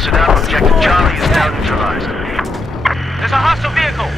Sudan. Objective Charlie is now neutralized. There's a hostile vehicle